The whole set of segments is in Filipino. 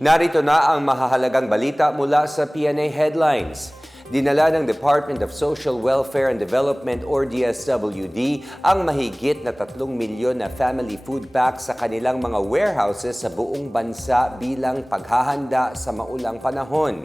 Narito na ang mahahalagang balita mula sa PNA Headlines. Dinala ng Department of Social Welfare and Development or DSWD ang mahigit na 3 milyon na family food packs sa kanilang mga warehouses sa buong bansa bilang paghahanda sa maulang panahon.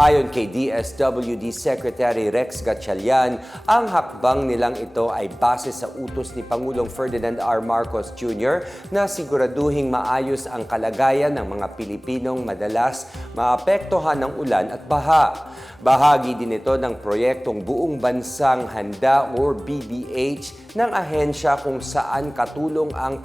Ayon kay DSWD Secretary Rex Gatchalian, ang hakbang nilang ito ay base sa utos ni Pangulong Ferdinand R. Marcos Jr. na siguraduhing maayos ang kalagayan ng mga Pilipinong madalas maapektuhan ng ulan at baha. Bahagi din ito ng proyektong buong bansang handa or BBH ng ahensya kung saan katulong ang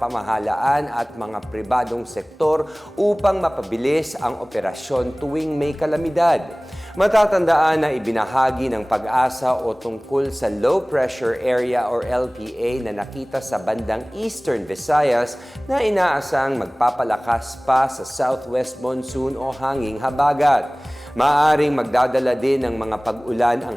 pamahalaan at mga pribadong sektor upang mapabilis ang operasyon tuwing may kalamidad. Matatandaan na ibinahagi ng pag-asa o tungkol sa low pressure area or LPA na nakita sa bandang Eastern Visayas na inaasang magpapalakas pa sa southwest monsoon o hanging habagat. Maaring magdadala din ng mga pag-ulan ang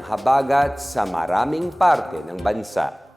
habagat sa maraming parte ng bansa.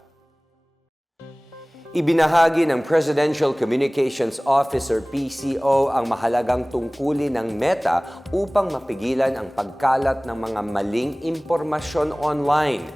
Ibinahagi ng Presidential Communications Office or PCO ang mahalagang tungkulin ng Meta upang mapigilan ang pagkalat ng mga maling impormasyon online.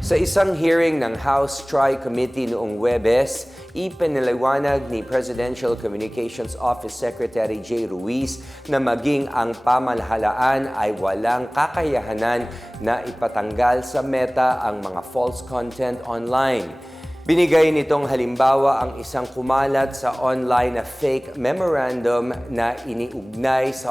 Sa isang hearing ng House Tri-Committee noong Webes, ipinaliwanag ni Presidential Communications Office Secretary Jay Ruiz na maging ang pamahalaan ay walang kakayahanan na ipatanggal sa meta ang mga false content online. Binigay nitong halimbawa ang isang kumalat sa online na fake memorandum na iniugnay sa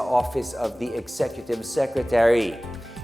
Office of the Executive Secretary.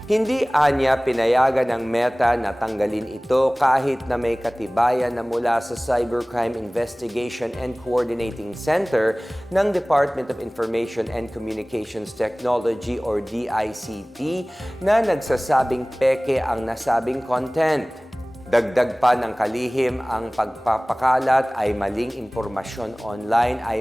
Hindi anya pinayagan ng Meta na tanggalin ito kahit na may katibayan na mula sa Cybercrime Investigation and Coordinating Center ng Department of Information and Communications Technology or DICT na nagsasabing peke ang nasabing content. Dagdag pa ng kalihim ang pagpapakalat ay maling impormasyon online ay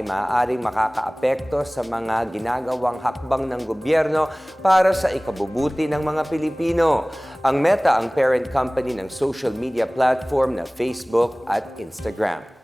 maaaring makakaapekto sa mga ginagawang hakbang ng gobyerno para sa ikabubuti ng mga Pilipino. Ang Meta ang parent company ng social media platform na Facebook at Instagram.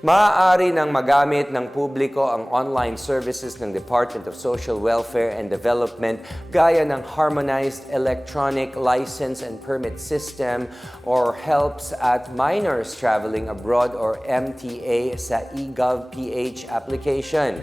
Maaari nang magamit ng publiko ang online services ng Department of Social Welfare and Development gaya ng Harmonized Electronic License and Permit System or helps at minors traveling abroad or MTA sa eGov.ph application.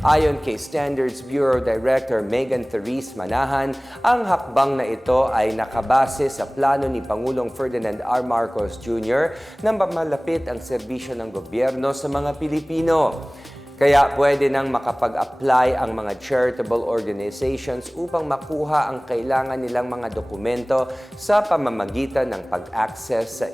Ayon kay Standards Bureau Director Megan Therese Manahan, ang hakbang na ito ay nakabase sa plano ni Pangulong Ferdinand R. Marcos Jr. na malapit ang serbisyo ng gobyerno sa mga Pilipino. Kaya pwede nang makapag-apply ang mga charitable organizations upang makuha ang kailangan nilang mga dokumento sa pamamagitan ng pag-access sa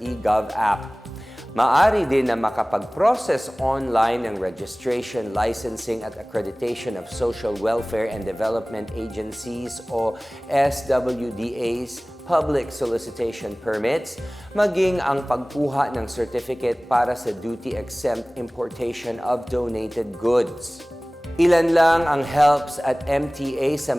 eGov app. Maari din na makapag-process online ng registration, licensing at accreditation of social welfare and development agencies o SWDA's public solicitation permits, maging ang pagkuha ng certificate para sa duty-exempt importation of donated goods. Ilan lang ang helps at MTA sa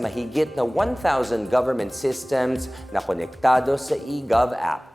mahigit na 1,000 government systems na konektado sa eGov app.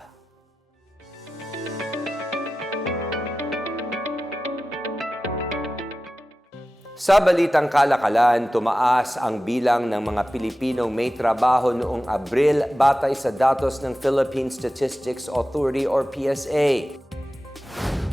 Sa balitang kalakalan, tumaas ang bilang ng mga Pilipinong may trabaho noong Abril batay sa datos ng Philippine Statistics Authority or PSA.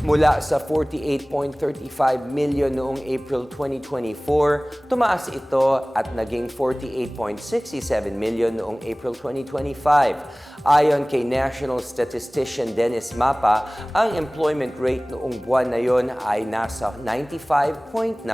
Mula sa 48.35 million noong April 2024, tumaas ito at naging 48.67 million noong April 2025. Ayon kay National Statistician Dennis Mapa, ang employment rate noong buwan na yon ay nasa 95.9%.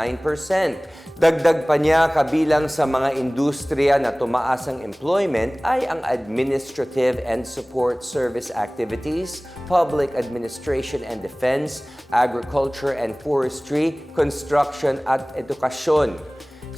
Dagdag pa niya kabilang sa mga industriya na tumaas ang employment ay ang administrative and support service activities, public administration and defense, agriculture and forestry, construction at edukasyon.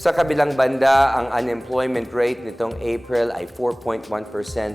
Sa kabilang banda, ang unemployment rate nitong April ay 4.1%.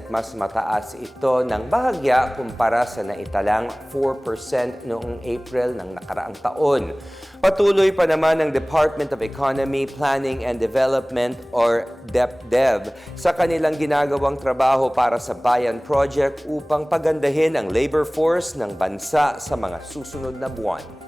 Mas mataas ito ng bahagya kumpara sa naitalang 4% noong April ng nakaraang taon. Patuloy pa naman ng Department of Economy, Planning and Development or DepDev sa kanilang ginagawang trabaho para sa Bayan Project upang pagandahin ang labor force ng bansa sa mga susunod na buwan.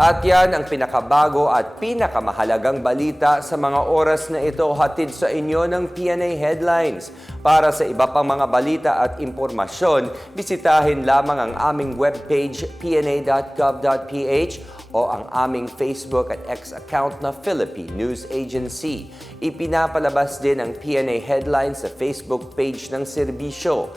At yan ang pinakabago at pinakamahalagang balita sa mga oras na ito hatid sa inyo ng PNA Headlines. Para sa iba pang mga balita at impormasyon, bisitahin lamang ang aming webpage pna.gov.ph o ang aming Facebook at X account na Philippine News Agency. Ipinapalabas din ang PNA Headlines sa Facebook page ng serbisyo.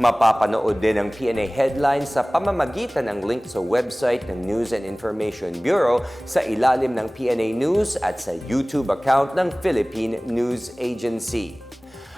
Mapapanood din ang PNA Headlines sa pamamagitan ng link sa website ng News and Information Bureau sa ilalim ng PNA News at sa YouTube account ng Philippine News Agency.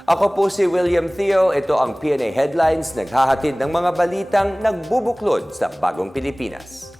Ako po si William Theo. Ito ang PNA Headlines, naghahatid ng mga balitang nagbubuklod sa bagong Pilipinas.